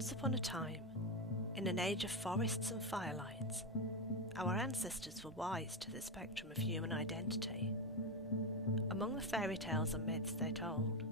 Once upon a time, in an age of forests and firelights, our ancestors were wise to the spectrum of human identity. Among the fairy tales and myths they told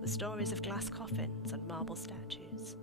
were stories of glass coffins and marble statues,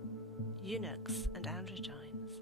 eunuchs and androgynes,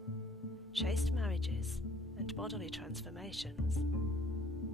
chaste marriages and bodily transformations,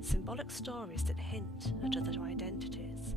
symbolic stories that hint at other identities,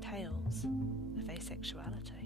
tales of asexuality.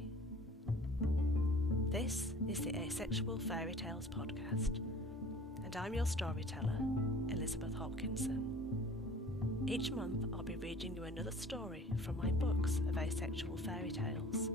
This is the Asexual Fairy Tales podcast, and I'm your storyteller, Elizabeth Hopkinson. Each month, I'll be reading you another story from my books of asexual fairy tales.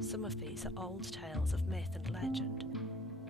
Some of these are old tales of myth and legend,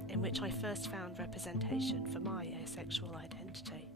in which I first found representation for my asexual identity.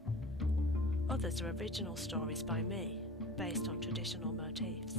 Others are original stories by me, based on traditional motifs.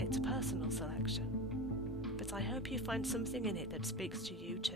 It's a personal selection I hope you find something in it that speaks to you too.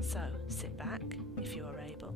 So sit back, if you are able,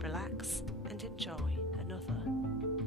relax, and enjoy another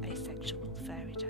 asexual fairy tale.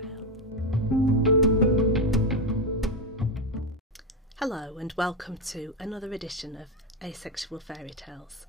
Hello, and welcome to another edition of Asexual Fairy Tales.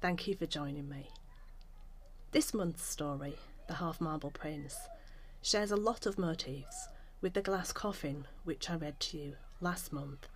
Thank you for joining me. This month's story, The Half Marble Prince, shares a lot of motifs with the glass coffin which I read to you last month.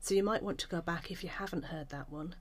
So you might want to go back if you haven't heard that one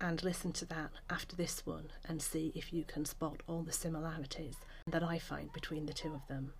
and listen to that after this one and see if you can spot all the similarities that I find between the two of them.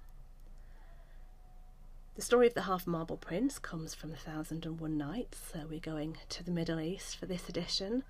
The story of the Half Marble Prince comes from The Thousand and One Nights, so we're going to the Middle East for this edition.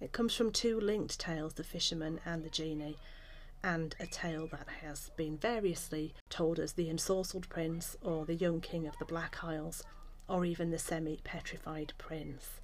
It comes from two linked tales, The Fisherman and the Genie, and a tale that has been variously told as The Ensorcelled Prince or The Young King of the Black Isles, or even the semi petrified prince.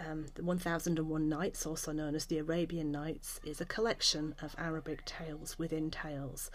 Um, the 1001 Nights, also known as the Arabian Nights, is a collection of Arabic tales within tales,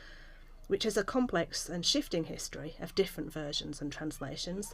which is a complex and shifting history of different versions and translations,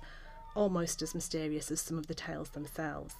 almost as mysterious as some of the tales themselves.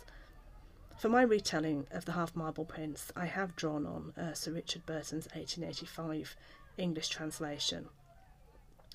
For my retelling of the Half Marble Prince, I have drawn on uh, Sir Richard Burton's 1885 English translation,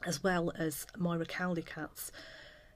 as well as Moyra Caldecott's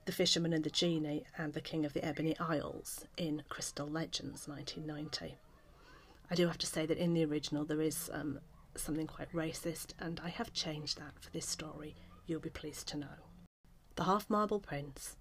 the Fisherman and the Genie and The King of the Ebony Isles in Crystal Legends 1990. I do have to say that in the original there is um, something quite racist, and I have changed that for this story, you'll be pleased to know. The Half Marble Prince.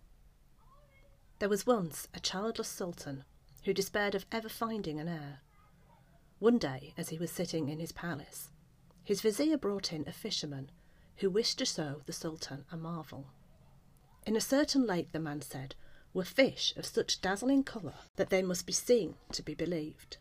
There was once a childless sultan who despaired of ever finding an heir. One day, as he was sitting in his palace, his vizier brought in a fisherman who wished to show the sultan a marvel. In a certain lake, the man said, were fish of such dazzling colour that they must be seen to be believed.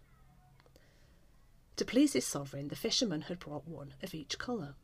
To please his sovereign, the fisherman had brought one of each colour.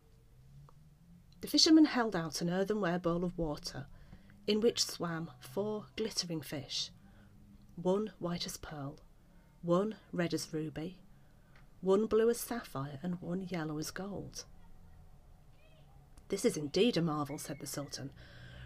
The fisherman held out an earthenware bowl of water in which swam four glittering fish, one white as pearl, one red as ruby, one blue as sapphire, and one yellow as gold. This is indeed a marvel, said the Sultan,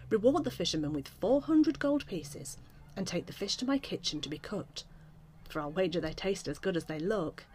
Reward the fisherman with four hundred gold pieces, and take the fish to my kitchen to be cooked, for I'll wager they taste as good as they look.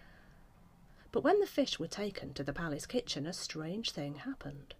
But when the fish were taken to the palace kitchen, a strange thing happened.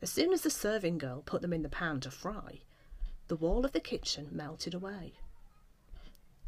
As soon as the serving girl put them in the pan to fry, the wall of the kitchen melted away.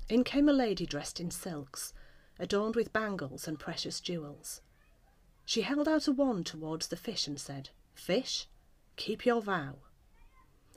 In came a lady dressed in silks, adorned with bangles and precious jewels. She held out a wand towards the fish and said, Fish, keep your vow.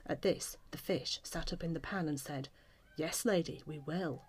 At this, the fish sat up in the pan and said, Yes, lady, we will.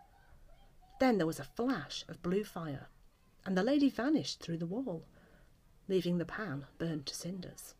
Then there was a flash of blue fire, and the lady vanished through the wall, leaving the pan burned to cinders.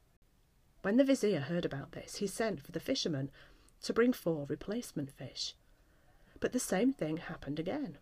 When the vizier heard about this, he sent for the fisherman to bring four replacement fish. But the same thing happened again.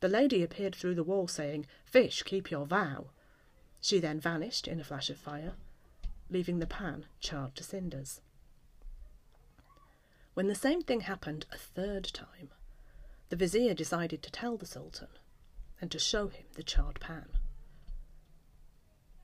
The lady appeared through the wall, saying, Fish, keep your vow. She then vanished in a flash of fire, leaving the pan charred to cinders. When the same thing happened a third time, the vizier decided to tell the sultan and to show him the charred pan.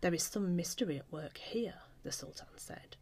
There is some mystery at work here, the sultan said.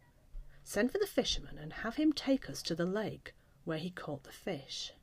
Send for the fisherman and have him take us to the lake where he caught the fish.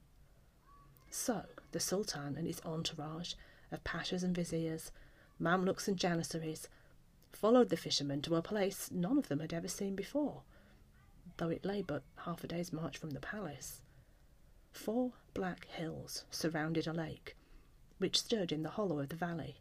So the sultan and his entourage of pashas and viziers, mamluks and janissaries, followed the fisherman to a place none of them had ever seen before though it lay but half a day's march from the palace. Four black hills surrounded a lake, which stood in the hollow of the valley.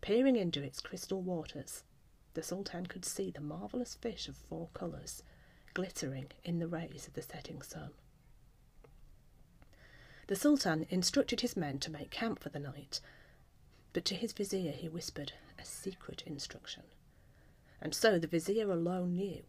Peering into its crystal waters, the Sultan could see the marvellous fish of four colours glittering in the rays of the setting sun. The Sultan instructed his men to make camp for the night, but to his vizier he whispered a secret instruction. And so the vizier alone knew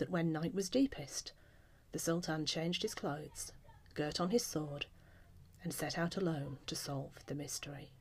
that when night was deepest, the Sultan changed his clothes, girt on his sword, and set out alone to solve the mystery.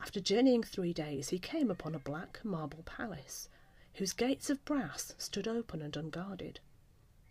After journeying three days, he came upon a black marble palace, whose gates of brass stood open and unguarded.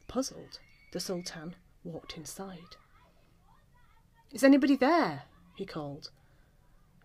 Puzzled, the Sultan walked inside. Is anybody there? he called.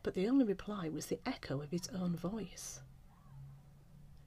But the only reply was the echo of his own voice.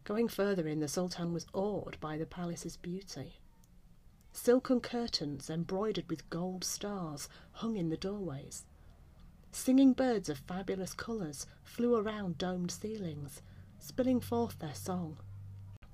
Going further in, the Sultan was awed by the palace's beauty. Silken curtains embroidered with gold stars hung in the doorways. Singing birds of fabulous colours flew around domed ceilings, spilling forth their song.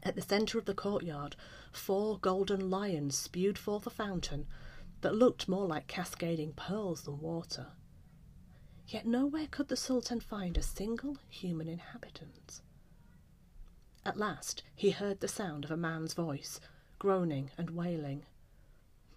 At the centre of the courtyard, four golden lions spewed forth a fountain that looked more like cascading pearls than water. Yet nowhere could the Sultan find a single human inhabitant. At last he heard the sound of a man's voice, groaning and wailing.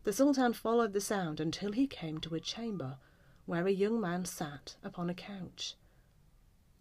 The Sultan followed the sound until he came to a chamber where a young man sat upon a couch.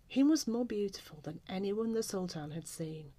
He was more beautiful than anyone the Sultan had seen,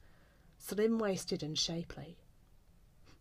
slim waisted and shapely.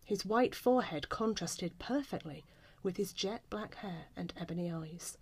His white forehead contrasted perfectly with his jet black hair and ebony eyes.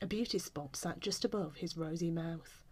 A beauty spot sat just above his rosy mouth.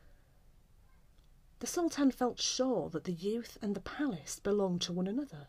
The Sultan felt sure that the youth and the palace belonged to one another.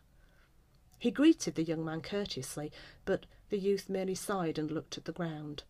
He greeted the young man courteously, but the youth merely sighed and looked at the ground.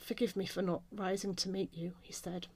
Forgive me for not rising to meet you, he said,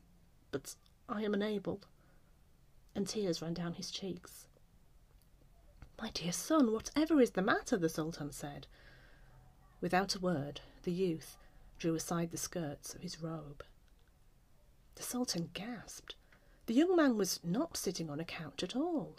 but I am unable. And tears ran down his cheeks. My dear son, whatever is the matter? the Sultan said. Without a word, the youth drew aside the skirts of his robe. The Sultan gasped. The young man was not sitting on a couch at all.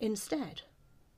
Instead,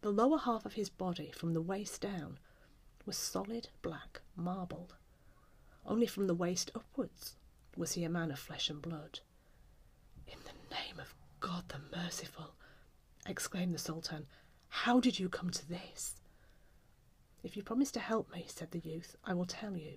the lower half of his body, from the waist down, was solid black marble. Only from the waist upwards was he a man of flesh and blood. In the name of God the Merciful, exclaimed the Sultan, how did you come to this? If you promise to help me, said the youth, I will tell you.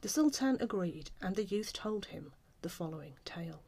The Sultan agreed, and the youth told him the following tale.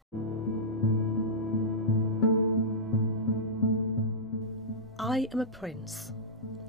I am a prince,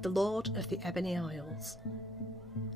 the lord of the Ebony Isles.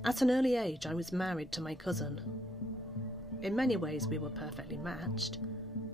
At an early age, I was married to my cousin. In many ways, we were perfectly matched.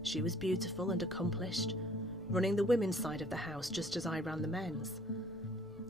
She was beautiful and accomplished, running the women's side of the house just as I ran the men's.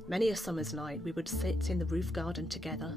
Many a summer's night, we would sit in the roof garden together,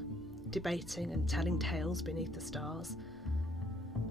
debating and telling tales beneath the stars.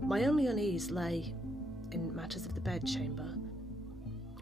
My only unease lay in matters of the bedchamber.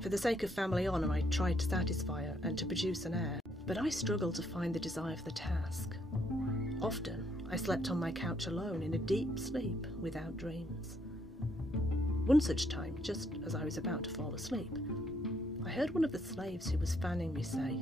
For the sake of family honour, I tried to satisfy her and to produce an heir, but I struggled to find the desire for the task. Often I slept on my couch alone in a deep sleep without dreams. One such time, just as I was about to fall asleep, I heard one of the slaves who was fanning me say,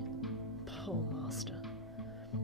Poor master,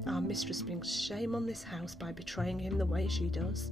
our mistress brings shame on this house by betraying him the way she does.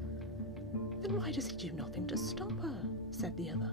Then why does he do nothing to stop her? Said the other.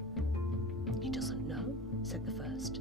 He doesn't know, said the first.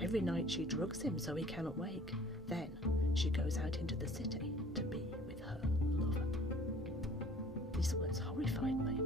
Every night she drugs him so he cannot wake. Then she goes out into the city to be with her lover. these words horrified me.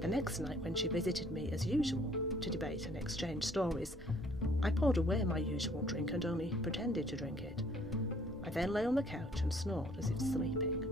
The next night, when she visited me as usual to debate and exchange stories, I poured away my usual drink and only pretended to drink it. I then lay on the couch and snored as if sleeping.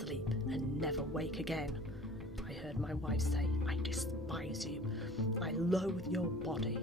Sleep and never wake again, heard my wife say. I despise you. I loathe your body.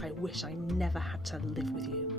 I wish I never had to live with you.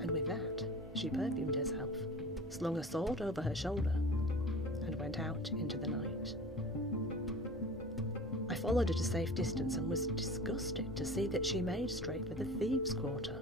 And with that, she perfumed herself, slung a sword over her shoulder, and went out into the night. I followed at a safe distance and was disgusted to see that she made straight for the thieves' quarter,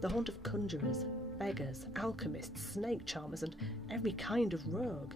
the haunt of conjurers, beggars, alchemists, snake charmers, and every kind of rogue.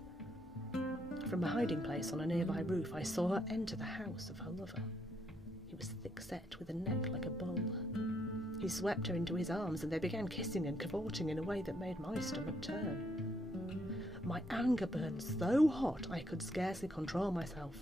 From a hiding place on a nearby roof, I saw her enter the house of her lover. He was thick set, with a neck like a bull. He swept her into his arms, and they began kissing and cavorting in a way that made my stomach turn. My anger burned so hot I could scarcely control myself.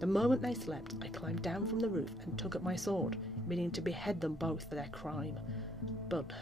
The moment they slept, I climbed down from the roof and took up my sword, meaning to behead them both for their crime. But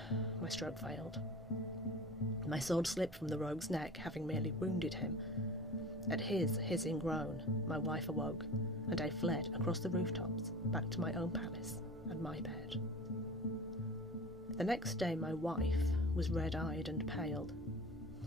my stroke failed. My sword slipped from the rogue's neck, having merely wounded him. At his hissing groan, my wife awoke, and I fled across the rooftops back to my own palace and my bed. The next day, my wife was red eyed and pale.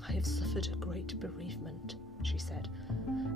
I have suffered a great bereavement, she said.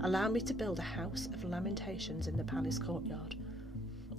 Allow me to build a house of lamentations in the palace courtyard,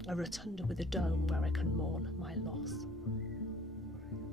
a rotunda with a dome where I can mourn my loss.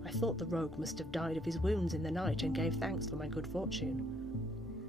I thought the rogue must have died of his wounds in the night and gave thanks for my good fortune.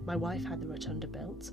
My wife had the rotunda built,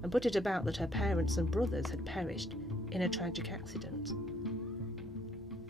and put it about that her parents and brothers had perished in a tragic accident.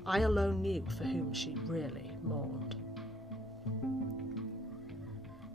I alone knew for whom she really mourned.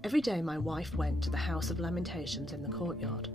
Every day my wife went to the House of Lamentations in the courtyard.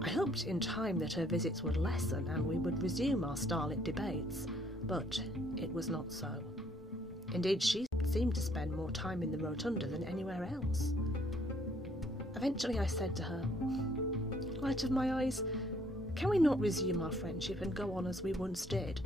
I hoped in time that her visits would lessen and we would resume our starlit debates, but it was not so. Indeed, she seemed to spend more time in the rotunda than anywhere else. Eventually, I said to her, Light of my eyes, can we not resume our friendship and go on as we once did?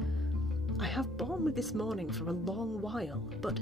I have borne with this mourning for a long while, but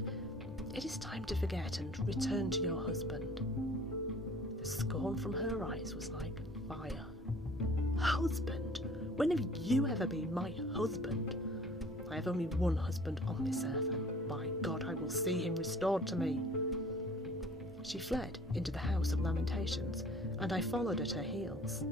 it is time to forget and return to your husband. The scorn from her eyes was like fire. Husband? When have you ever been my husband? I have only one husband on this earth, and by God, I will see him restored to me. She fled into the house of lamentations, and I followed at her heels.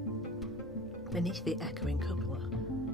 Beneath the echoing cupola,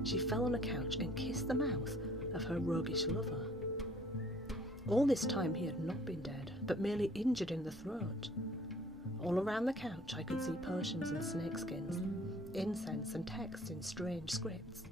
she fell on a couch and kissed the mouth of her roguish lover. All this time he had not been dead, but merely injured in the throat. All around the couch I could see potions and snakeskins, incense and texts in strange scripts.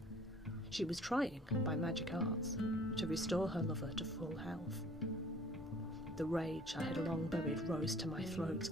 She was trying, by magic arts, to restore her lover to full health. The rage I had long buried rose to my throat.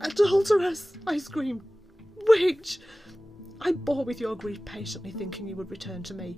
Adulteress! I screamed. Witch! I bore with your grief patiently, thinking you would return to me.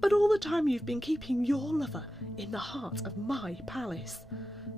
But all the time you've been keeping your lover in the heart of my palace.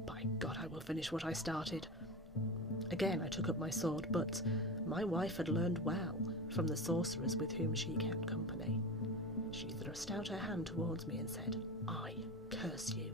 By God, I will finish what I started. Again I took up my sword, but my wife had learned well from the sorcerers with whom she kept company. She thrust out her hand towards me and said, I curse you.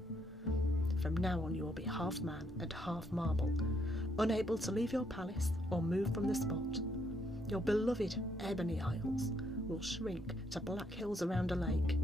From now on you will be half man and half marble, unable to leave your palace or move from the spot. Your beloved Ebony Isles will shrink to black hills around a lake.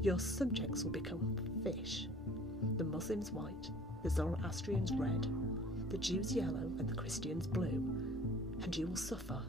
Your subjects will become fish. The Muslims white, the Zoroastrians red, the Jews yellow, and the Christians blue. And you will suffer.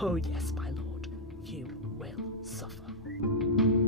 Oh, yes, my lord, you will suffer.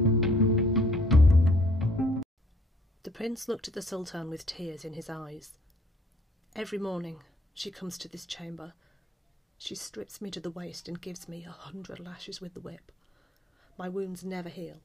Prince looked at the sultan with tears in his eyes. Every morning she comes to this chamber she strips me to the waist and gives me a hundred lashes with the whip. My wounds never heal.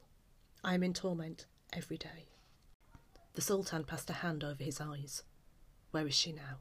I am in torment every day. The Sultan passed a hand over his eyes. Where is she now?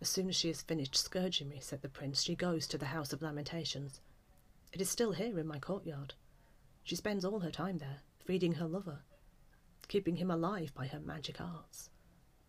As soon as she has finished scourging me, said the prince, she goes to the House of Lamentations. It is still here in my courtyard. She spends all her time there, feeding her lover, keeping him alive by her magic arts.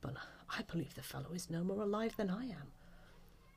But I believe the fellow is no more alive than I am.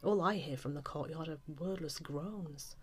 All I hear from the courtyard are wordless groans.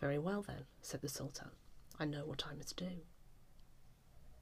Very well, then, said the Sultan. I know what I must do.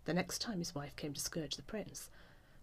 The next time his wife came to scourge the prince,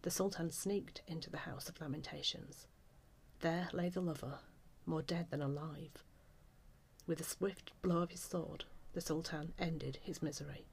the Sultan sneaked into the house of lamentations. There lay the lover, more dead than alive. With a swift blow of his sword, the Sultan ended his misery.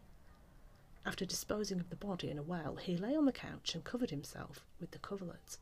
After disposing of the body in a well, he lay on the couch and covered himself with the coverlet.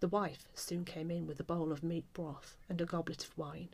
The wife soon came in with a bowl of meat broth and a goblet of wine.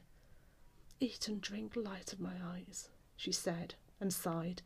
Eat and drink, light of my eyes, she said, and sighed.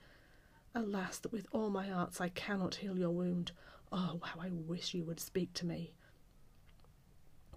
Alas, that with all my arts I cannot heal your wound. Oh, how I wish you would speak to me.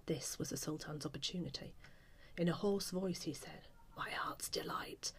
This was the Sultan's opportunity. In a hoarse voice he said, My heart's delight.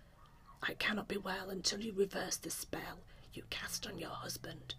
I cannot be well until you reverse the spell you cast on your husband.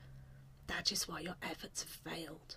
That is why your efforts have failed.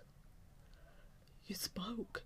You spoke,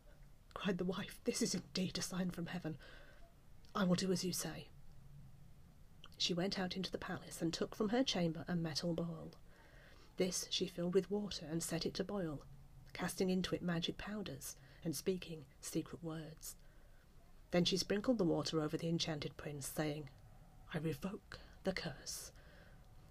cried the wife. This is indeed a sign from heaven. I will do as you say. she went out into the palace and took from her chamber a metal bowl. This she filled with water and set it to boil, casting into it magic powders and speaking secret words. Then she sprinkled the water over the enchanted prince, saying, I revoke the curse.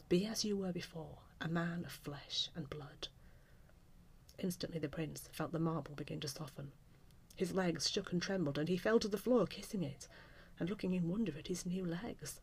Be as you were before, a man of flesh and blood. Instantly the prince felt the marble begin to soften. His legs shook and trembled, and he fell to the floor, kissing it, and looking in wonder at his new legs.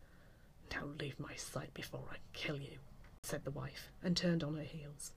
Now leave my sight before I kill you, said the wife, and turned on her heels.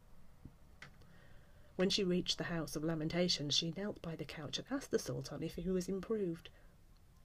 When she reached the house of lamentation, she knelt by the couch and asked the Sultan if he was improved.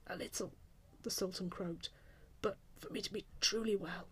A little, the Sultan croaked, but for me to be truly well,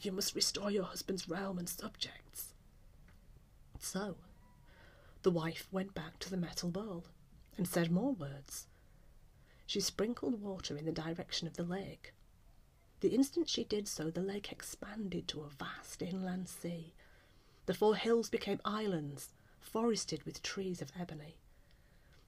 you must restore your husband's realm and subjects. So, the wife went back to the metal bowl and said more words. She sprinkled water in the direction of the lake. The instant she did so, the lake expanded to a vast inland sea. The four hills became islands, forested with trees of ebony.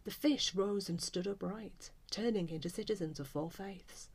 The fish rose and stood upright, turning into citizens of four faiths.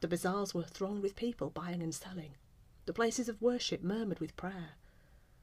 The bazaars were thronged with people buying and selling. The places of worship murmured with prayer.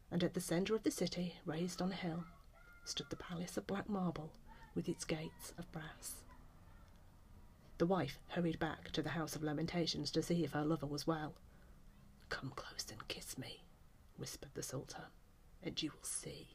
And at the centre of the city, raised on a hill, stood the palace of black marble with its gates of brass. The wife hurried back to the house of lamentations to see if her lover was well. Come close and kiss me, whispered the Sultan, and you will see.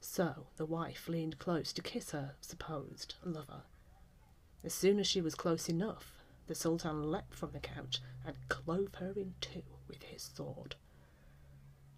So the wife leaned close to kiss her supposed lover. As soon as she was close enough, the Sultan leapt from the couch and clove her in two with his sword.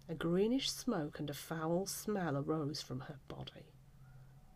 A greenish smoke and a foul smell arose from her body.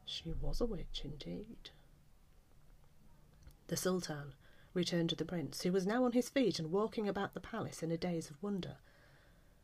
She was a witch indeed. The Sultan returned to the prince, who was now on his feet and walking about the palace in a daze of wonder.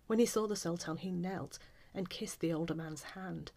When he saw the Sultan, he knelt and kissed the older man's hand.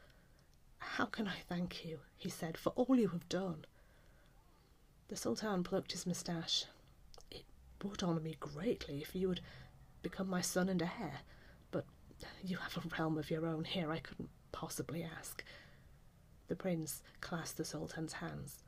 How can I thank you, he said, for all you have done? The Sultan plucked his moustache. It would honour me greatly if you would become my son and heir, but you have a realm of your own here I couldn't possibly ask. The prince clasped the Sultan's hands.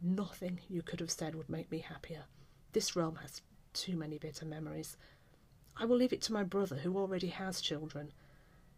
Nothing you could have said would make me happier. This realm has too many bitter memories. I will leave it to my brother, who already has children,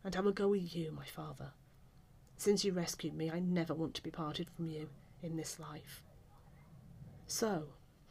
and I will go with you, my father. Since you rescued me, I never want to be parted from you in this life. So,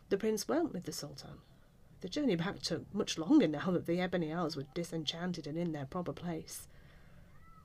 the prince went with the Sultan. The journey back took much longer now that the Ebony Isles were disenchanted and in their proper place.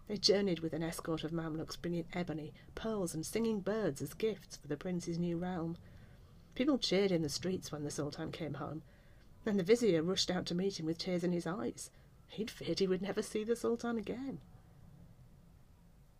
They journeyed with an escort of Mamluks bringing ebony, pearls, and singing birds as gifts for the prince's new realm. People cheered in the streets when the Sultan came home, and the vizier rushed out to meet him with tears in his eyes. He'd feared he would never see the Sultan again.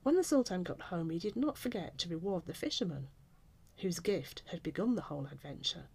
When the Sultan got home, he did not forget to reward the fisherman, whose gift had begun the whole adventure.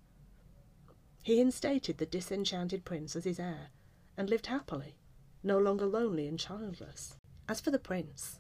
He instated the disenchanted prince as his heir, and lived happily, no longer lonely and childless. As for the prince,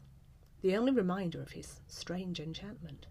the only reminder of his strange enchantment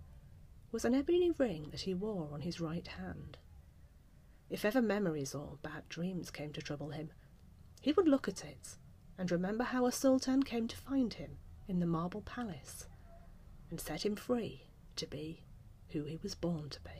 was an ebony ring that he wore on his right hand. If ever memories or bad dreams came to trouble him, he would look at it and remember how a sultan came to find him in the marble palace and set him free to be who he was born to be.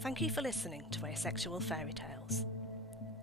Thank you for listening to Asexual Fairy Tales.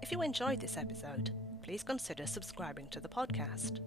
If you enjoyed this episode, please consider subscribing to the podcast.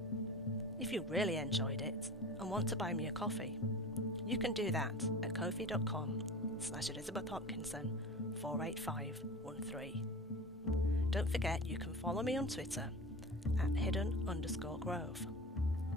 If you really enjoyed it and want to buy me a coffee, you can do that at ko-fi.com slash Elizabeth Hopkinson 48513. Don't forget you can follow me on Twitter at hidden underscore grove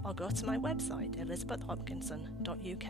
or go to my website elizabethhopkinson.uk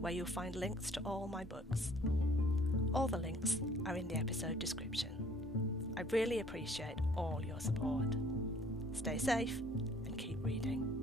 where you'll find links to all my books. All the links are in the episode description. I really appreciate all your support. Stay safe and keep reading.